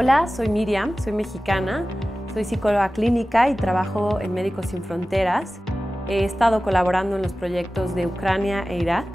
Hola, soy Miriam, soy mexicana, soy psicóloga clínica y trabajo en Médicos Sin Fronteras. He estado colaborando en los proyectos de Ucrania e Irak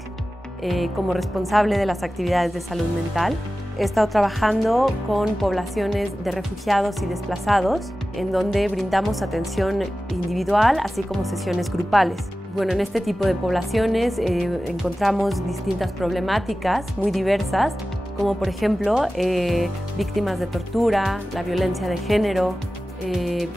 eh, como responsable de las actividades de salud mental. He estado trabajando con poblaciones de refugiados y desplazados, en donde brindamos atención individual, así como sesiones grupales. Bueno, en este tipo de poblaciones eh, encontramos distintas problemáticas muy diversas, como por ejemplo eh, víctimas de tortura, la violencia de género, eh,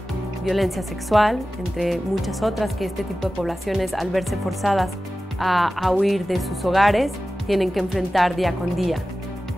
violencia sexual, entre muchas otras que este tipo de poblaciones al verse forzadas a, huir de sus hogares tienen que enfrentar día con día.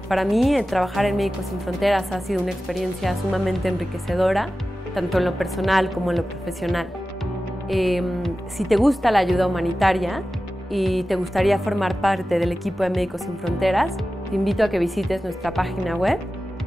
Para mí, trabajar en Médicos Sin Fronteras ha sido una experiencia sumamente enriquecedora, tanto en lo personal como en lo profesional. Em, si te gusta la ayuda humanitaria y te gustaría formar parte del equipo de Médicos Sin Fronteras, te invito a que visites nuestra página web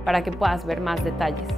para que puedas ver más detalles.